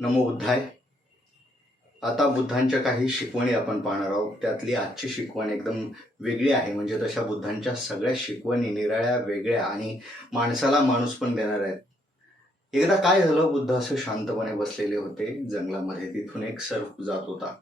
नमो बुद्धाय. आता बुद्धांच्या काही शिकवणी आपण पाहणार आहोत. त्यातली आजची शिकवण एकदम वेगळी आहे. म्हणजे तशा बुद्धांच्या सगळ्या शिकवणी निराळ्या वेगळ्या आणि माणसाला माणूस पण देणार आहेत. एकदा काय झालं? बुद्ध असे शांतपणे बसलेले होते. जंगलामध्ये तिथून एक सर्फ जात होता.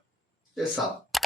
ते साप.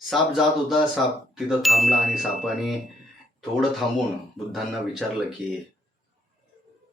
साप जात होता. साप तिथं थांबला आणि सापाने थोडं थांबून बुद्धांना विचारलं की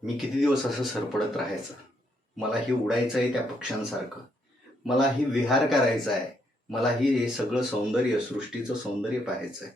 मी किती दिवस असं सरपडत राहायचं? मलाही उडायचं आहे त्या पक्ष्यांसारखं. मलाही विहार करायचा आहे मलाही हे सगळं सौंदर्य सृष्टीचं सौंदर्य पाहायचं आहे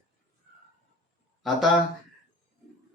आता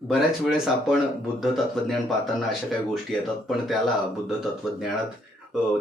बऱ्याच वेळेस आपण बुद्ध तत्वज्ञान पाहताना अशा काही गोष्टी येतात पण त्याला बुद्ध तत्वज्ञानात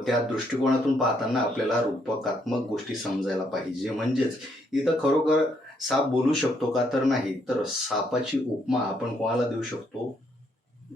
त्या दृष्टिकोनातून पाहताना आपल्याला रूपकात्मक गोष्टी समजायला पाहिजे. म्हणजेच इथं खरोखर साप बोलू शकतो का तर नाही तर सापाची उपमा आपण कोणाला देऊ शकतो?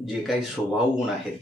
जे काही स्वभाव गुण आहेत.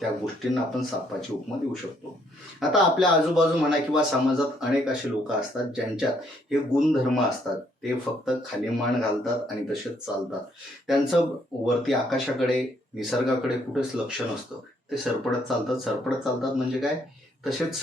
त्या गोष्टींना आपण सापाची उपमा देऊ शकतो. आता आपल्या आजूबाजू म्हणा किंवा समाजात अनेक असे लोक असतात ज्यांच्यात हे गुणधर्म असतात. ते फक्त खाली मान घालतात आणि तसेच चालतात. त्यांचं वरती आकाशाकडे निसर्गाकडे कुठेच लक्ष नसतं. ते सरपडत चालतात. सरपडत चालतात म्हणजे काय? तसेच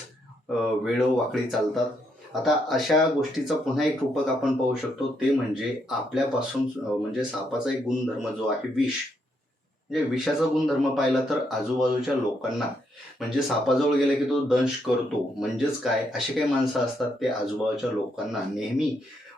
अं, चालतात. आता अशा गोष्टीचं पुन्हा एक रूपक आपण पाहू शकतो. ते म्हणजे आपल्यापासून म्हणजे सापाचा एक गुणधर्म जो आहे विष. म्हणजे विषाचा गुणधर्म पाहिला तर आजूबाजूच्या लोकांना म्हणजे सापाजवळ गेले की तो दंश करतो. म्हणजेच काय? असे काही माणसं असतात ते आजूबाजूच्या लोकांना नेहमी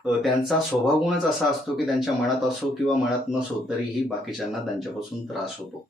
त्यांचा स्वभाव गुणच असा असतो की त्यांच्या मनात असो किंवा मनात नसो तरीही बाकीच्यांना त्यांच्यापासून त्रास होतो.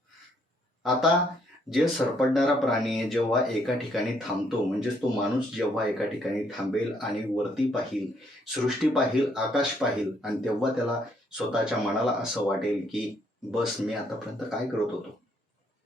आता जे सरपडणारा प्राणी जेव्हा एका ठिकाणी थांबतो म्हणजेच तो माणूस जेव्हा एका ठिकाणी थांबेल आणि वरती पाहिल सृष्टी पाहिल आकाश पाहिल आणि तेव्हा त्याला स्वतःच्या मनाला असं वाटेल की बस मी आतापर्यंत काय करत होतो?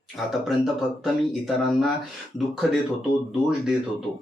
आतापर्यंत फक्त मी इतरांना दुःख देत होतो दोष देत होतो.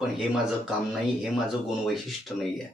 पण हे माझं काम नाही हे माझं गुणवैशिष्ट्य नाही आहे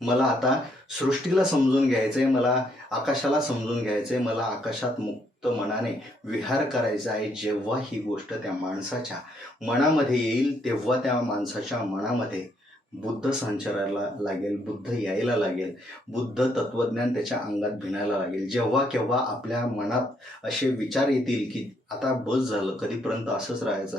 मला आता सृष्टीला समजून घ्यायचं आहे मला आकाशाला समजून घ्यायचं आहे मला आकाशात मुक्त मनाने विहार करायचा आहे जेव्हा ही गोष्ट त्या माणसाच्या मनामध्ये येईल तेव्हा त्या माणसाच्या मनामध्ये बुद्ध संचारायला लागेल बुद्ध यायला लागेल बुद्ध तत्वज्ञान त्याच्या अंगात भिनायला लागेल. जेव्हा केव्हा आपल्या मनात असे विचार येतील की आता बस झालं कधीपर्यंत असंच राहायचं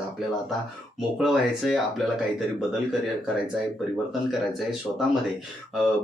आपल्याला आता मोकळं व्हायचं आहे आपल्याला काहीतरी बदल कर करायचा आहे परिवर्तन करायचं आहे स्वतःमध्ये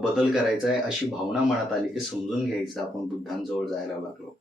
बदल करायचा आहे अशी भावना मनात आली की समजून घ्यायचं आपण बुद्धांजवळ जायला लागलो.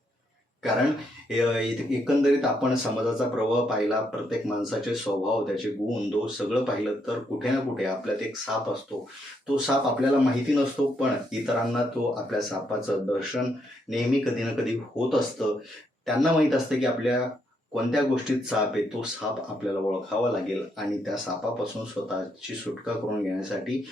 कारण एकंदरीत आपण समाजाचा प्रवाह पाहिला प्रत्येक माणसाचे स्वभाव त्याचे गुण दोष सगळं पाहिलं तर कुठे ना कुठे आपल्यात एक साप असतो. तो साप आपल्याला माहिती नसतो पण इतरांना तो आपल्या सापाचं दर्शन नेहमी कधी ना कधी होत असतं. त्यांना माहीत असतं की आपल्या कोणत्या गोष्टीत साप आहे तो साप आपल्याला ओळखावा लागेल आणि त्या सापापासून स्वतःची सुटका करून घेण्यासाठी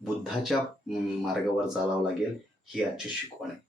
बुद्धाच्या मार्गावर चालावं लागेल ही आजची शिकवण आहे.